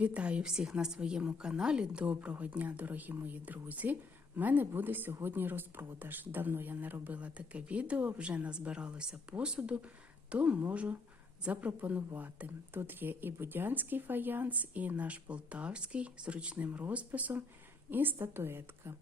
Вітаю всіх на своєму каналі. Доброго дня, дорогі мої друзі! У мене буде сьогодні розпродаж. Давно я не робила таке відео, вже назбиралося посуду, то можу запропонувати. Тут є і будянський фаянс, і наш полтавський з ручним розписом, і статуетка.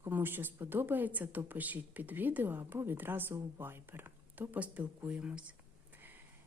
Кому що сподобається, то пишіть під відео або відразу у Viber, то поспілкуємось.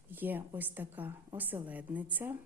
Є ось така оселедниця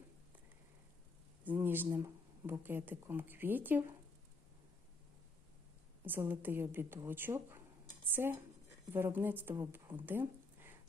з ніжним букетиком квітів, золотий обідочок. Це виробництво буде.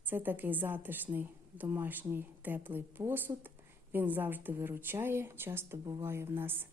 Це такий затишний домашній теплий посуд. Він завжди виручає. Часто буває в нас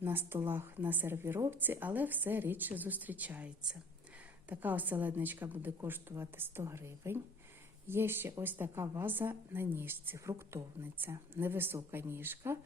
на столах на сервіровці, але все рідше зустрічається. Така оселедничка буде коштувати 100 гривень. Є ще ось така ваза на ніжці, фруктовниця. Невисока ніжка,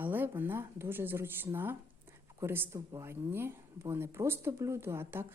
але вона дуже зручна в користуванні, бо не просто блюдо, а так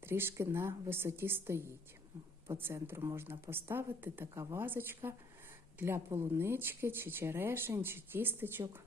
трішки на висоті стоїть. По центру можна поставити така вазочка для полунички, чи черешень, чи тістечок.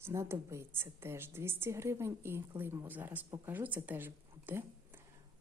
Знадобиться теж 200 гривень і клеймо. Зараз покажу, це теж буде.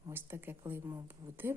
Ось таке клеймо буде.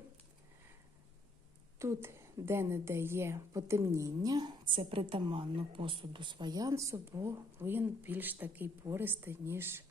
Тут де-не-де є потемніння, це притаманно посуду фаянсу, бо він більш такий пористий, ніж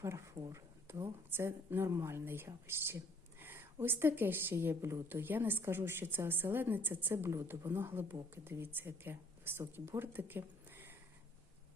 фарфор. То це нормальне явище.Ось таке ще є блюдо. Я не скажу, що це оселедниця, це блюдо. Воно глибоке. Дивіться, яке високі бортики.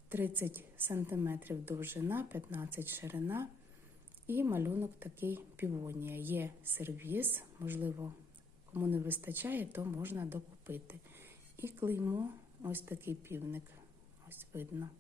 30 см довжина, 15 ширина. І малюнок такий півонія. Є сервіс, можливо, кому не вистачає, то можна докупити. І клеймо ось такий півник. Ось видно.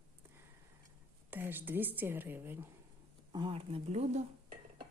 Теж 200 гривень. Гарне блюдо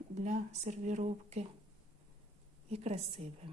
для сервіровки і красиве.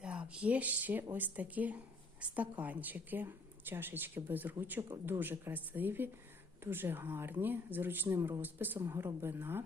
Так, є ще ось такі стаканчики, чашечки без ручок, дуже красиві, дуже гарні, з ручним розписом горобина.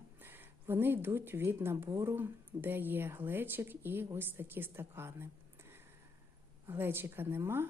Вони йдуть від набору, де є глечик і ось такі стакани. Глечика нема,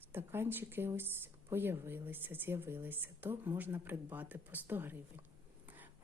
стаканчики ось появилися, з'явилися, то можна придбати по 100 гривень.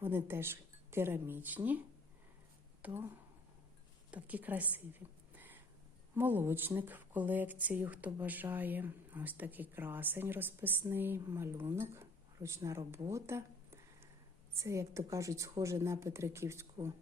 Вони теж керамічні, то такі красиві. Молочник в колекцію, хто бажає. Ось такий красень розписний, малюнок, ручна робота. Це, як то кажуть, схоже на Петриківську,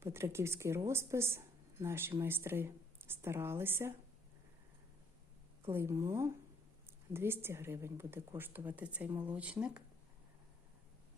Петриківський розпис. Наші майстри старалися. Клеймо 200 гривень буде коштувати цей молочник.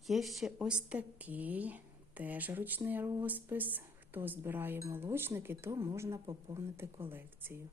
Є ще ось такий, теж ручний розпис. Хто збирає молочники, то можна поповнити колекцію.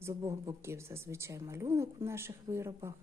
З обох боків зазвичай малюнок у наших виробах.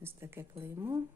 Ось таке клеймо.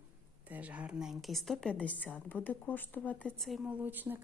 Теж гарненький. 150 буде коштувати цей молочник.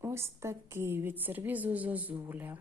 Ось такий від сервізу Зозуля.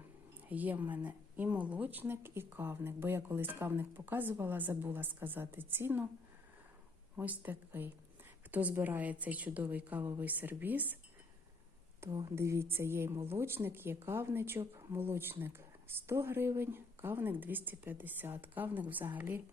Є в мене і молочник, і кавник. Бо я колись кавник показувала, забула сказати ціну. Ось такий. Хто збирає цей чудовий кавовий сервіз, то дивіться, є і молочник, є кавничок. Молочник 100 гривень, кавник 250. Кавник взагалі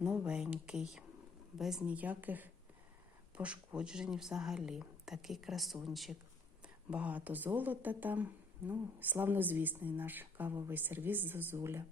новенький без ніяких пошкоджень взагалі. Такий красунчик. Багато золота там. Ну, славнозвісний наш кавовий сервіс Зозуля.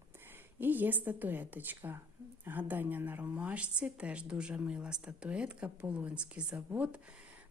І є статуеточка. Гадання на ромашці, теж дуже мила статуетка, Полонський завод.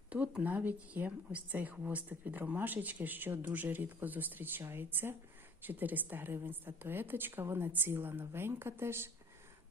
Тут навіть є ось цей хвостик від ромашечки, що дуже рідко зустрічається. 400 гривень статуеточка, вона ціла новенька теж.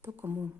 То кому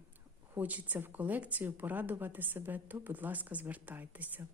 хочеться в колекцію порадувати себе, то, будь ласка, звертайтеся.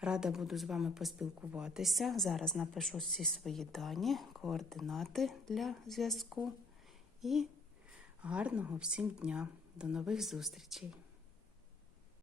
Рада буду з вами поспілкуватися. Зараз напишу всі свої дані, координати для зв'язку. І гарного всім дня. До нових зустрічей!